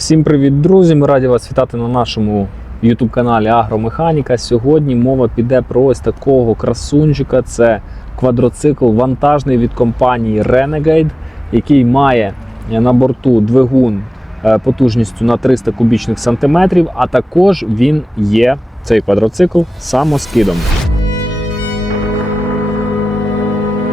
Всім привіт, друзі! Ми раді вас вітати на нашому YouTube каналі Агромеханіка. Сьогодні мова піде про ось такого красунчика. Це квадроцикл вантажний від компанії Renegade, який має на борту двигун е, потужністю на 300 кубічних сантиметрів, а також він є цей квадроцикл самоскидом.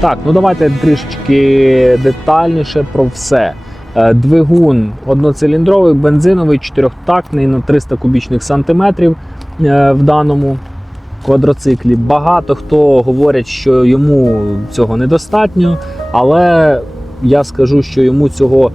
Так, ну давайте трішечки детальніше про все. Е, Двигун одноциліндровий, бензиновий, чотирьохтактний на 300 кубічних сантиметрів е, в даному квадроциклі. Багато хто говорять, що йому цього недостатньо, але я скажу, що йому цього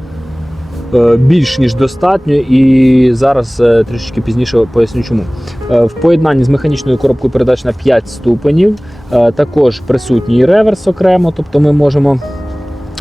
е, більш ніж достатньо, і зараз трішечки пізніше поясню чому. В поєднанні з механічною коробкою передач на 5 ступенів. Е, Також присутній реверс окремо, тобто ми можемо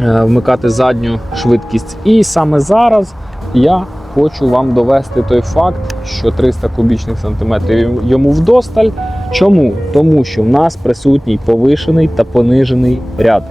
е, вмикати задню швидкість. І саме зараз я хочу вам довести той факт, що 300 кубічних сантиметрів йому вдосталь. Чому? Тому що в нас присутній повишений та понижений ряд.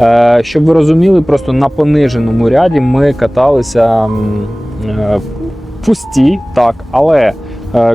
Е, Щоб ви розуміли, просто на пониженому ряді ми каталися пусті, так, але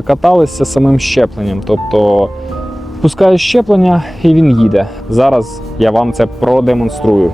каталися самим щепленням. Тобто Пускаю щеплення і він їде. Зараз я вам це продемонструю.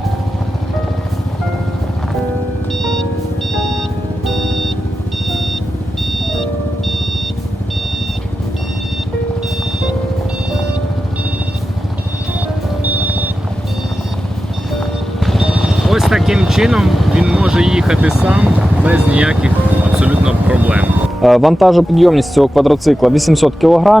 Таким чином він може їхати сам без ніяких абсолютно проблем. Е, Вантажопідйомність цього квадроцикла 800 кг.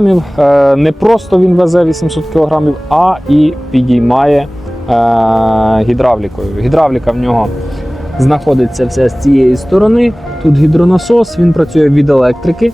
Не просто він везе 800 кг, а і підіймає е, гідравлікою. Гідравліка в нього знаходиться вся з цієї сторони. Тут гідронасос, він працює від електрики.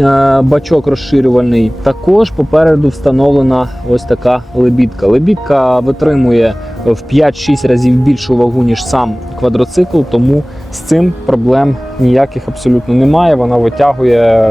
Е, Бачок розширювальний. Також попереду встановлена ось така лебідка. Лебідка витримує в 5-6 разів більшу вагу, ніж сам квадроцикл, тому з цим проблем ніяких абсолютно немає. Вона витягує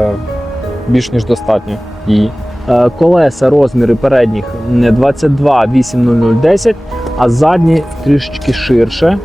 більш ніж достатньо її. Е, Колеса розміри передніх не 22 80010, а задні трішечки ширше,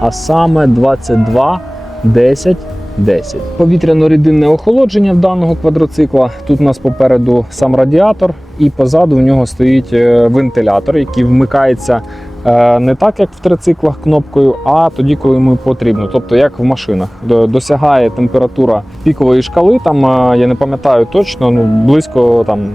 а саме 22 10 10. Повітряно-рідинне охолодження в даного квадроцикла. Тут у нас попереду сам радіатор, і позаду в нього стоїть е, вентилятор, який вмикається е, не так, як в трициклах кнопкою, а тоді, коли йому потрібно. Тобто, як в машинах. Досягає температура пікової шкали. Там е, я не пам'ятаю точно, ну близько там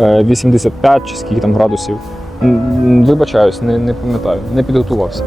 е, 85 чи скільки там градусів. Вибачаюсь, не, не пам'ятаю, не підготувався.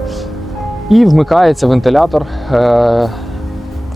І вмикається вентилятор.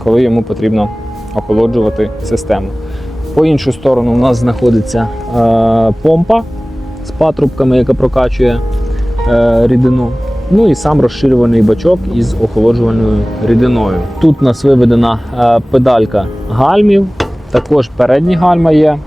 Коли йому потрібно охолоджувати систему. По іншу сторону у нас знаходиться е, помпа з патрубками, яка прокачує е, рідину. Ну і сам розширюваний бачок із охолоджувальною рідиною. Тут у нас виведена е, педалька гальмів, також передні гальма є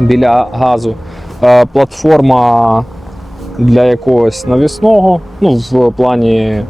біля газу. Е, платформа для якогось навісного, ну, в плані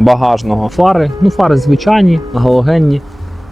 багажного. Фари, ну фари звичайні, галогенні.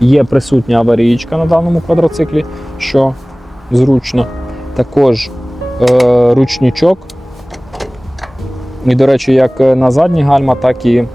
Є присутня аварійка на даному квадроциклі, що зручно. Також е, ручничок. І, до речі, як на задні гальма, так і е,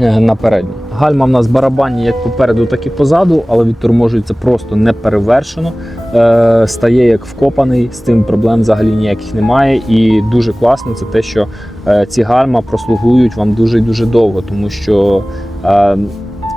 на передні. Гальма в нас барабанні як попереду, так і позаду, але відторможується просто неперевершено. Е, стає як вкопаний, з цим проблем взагалі ніяких немає. І дуже класно це те, що е, ці гальма прослугують вам дуже і дуже довго, тому що е,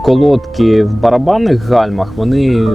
колодки в барабанних гальмах вони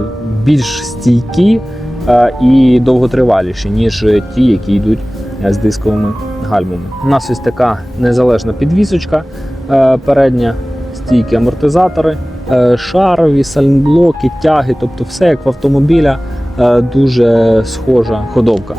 більш стійкі. е, і довготриваліші, ніж ті, які йдуть е, з дисковими гальмами. У нас ось така незалежна підвісочка е, передня, стійки амортизатори, е, шарові, сальнблоки, тяги, тобто все як в автомобіля, е, дуже схожа ходовка.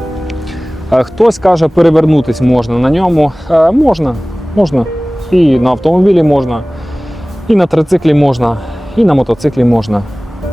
Хтось каже, перевернутись можна на ньому. Можна, можна. І на автомобілі можна, і на трициклі можна, і на мотоциклі можна.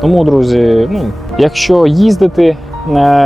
Тому, друзі, ну, якщо їздити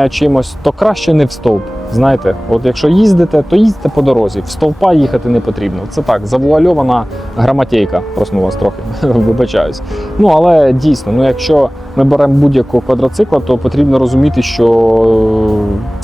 чимось, то краще не в стовп. Знаєте, от якщо їздите, то їздьте по дорозі. В стовпа їхати не потрібно. Це так, завуальована граматейка. Проснулась трохи, вибачаюсь. Ну але дійсно, ну якщо ми беремо будь-якого квадроцикла, то потрібно розуміти, що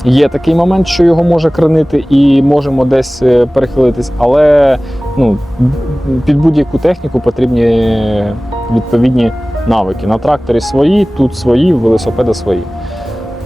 е, є такий момент, що його може кренити, і можемо десь е, перехилитись, але ну, під будь-яку техніку потрібні відповідні навики. На тракторі свої, тут свої, в велосипеда свої.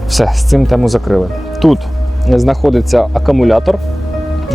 Все, з цим тему закрили. Тут знаходиться акумулятор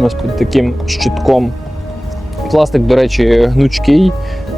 ось під таким щитком. Пластик, до речі, гнучкий.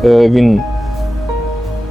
Е, Він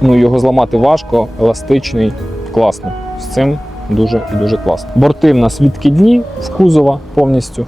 ну, його зламати важко, еластичний, класно. З цим дуже і дуже класно. Борти в нас відкидні з кузова повністю.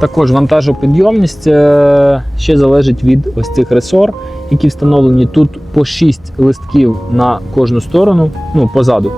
Також вантажопідйомність е, ще залежить від ось цих ресор, які встановлені тут по 6 листків на кожну сторону, ну позаду.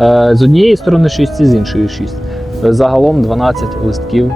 Е, З однієї сторони 6 і з іншої 6. Е, Загалом 12 листків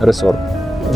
ресор.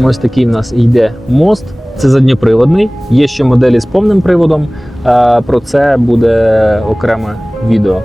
Ось такий в нас йде мост. Це задньоприводний. Є ще моделі з повним приводом. Е, Про це буде окреме відео.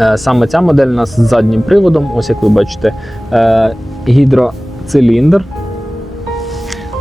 Е, Саме ця модель у нас з заднім приводом. Ось як ви бачите, гідроциліндр.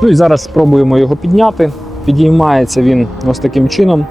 Ну і зараз спробуємо його підняти. Підіймається він ось таким чином.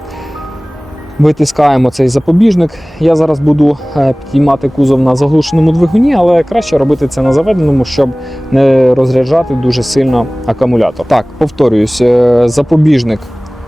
Витискаємо цей запобіжник. Я зараз буду е, підіймати кузов на заглушеному двигуні, але краще робити це на заведеному, щоб не розряджати дуже сильно акумулятор. Так, повторююсь, е, запобіжник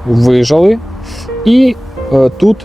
вижали. І е, тут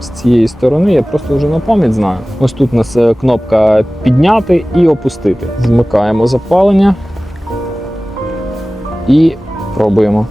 з цієї сторони, я просто вже на пам'ять знаю. Ось тут у нас кнопка підняти і опустити. Вмикаємо запалення і пробуємо.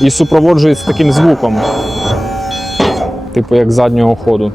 І супроводжується таким звуком, типу як заднього ходу.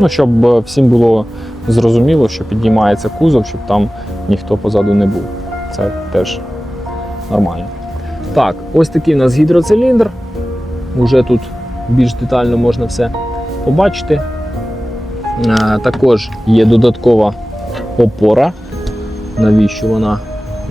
Ну, щоб е, всім було зрозуміло, що піднімається кузов, щоб там ніхто позаду не був. Це теж нормально. Так, ось такий у нас гідроциліндр. Уже тут більш детально можна все побачити. Е, Також є додаткова опора. Навіщо вона?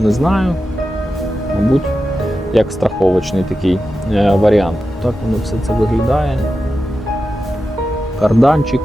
Не знаю. Мабуть, як страховочний такий е, варіант. Так воно все це виглядає. Карданчик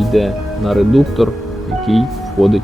йде на редуктор, який входить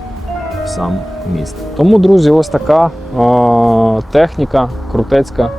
в сам міст. Тому, друзі, ось така е, техніка крутецька.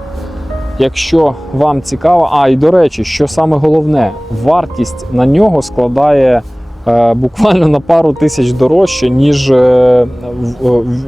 Якщо вам цікаво, а і до речі, що саме головне, вартість на нього складає е, буквально на пару тисяч дорожче, ніж, е,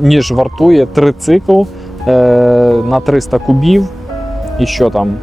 ніж вартує трицикл е, на 300 кубів. І що там?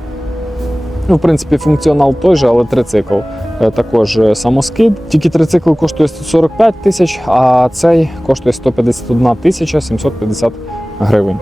Ну, в принципі, функціонал той же, але трицикл. Е, Також е, самоскид. Тільки трицикл коштує 145 тисяч, а цей коштує 151 тисяча 750 гривень.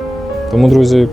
Тому, друзі,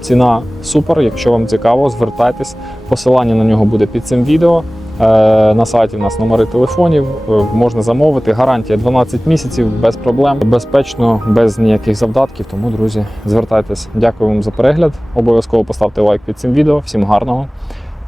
ціна супер. Якщо вам цікаво, звертайтесь. Посилання на нього буде під цим відео. Е, На сайті в нас номери телефонів, е, можна замовити. Гарантія 12 місяців без проблем, безпечно, без ніяких завдатків. Тому, друзі, звертайтесь. Дякую вам за перегляд. Обов'язково поставте лайк під цим відео. Всім гарного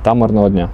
та мирного дня.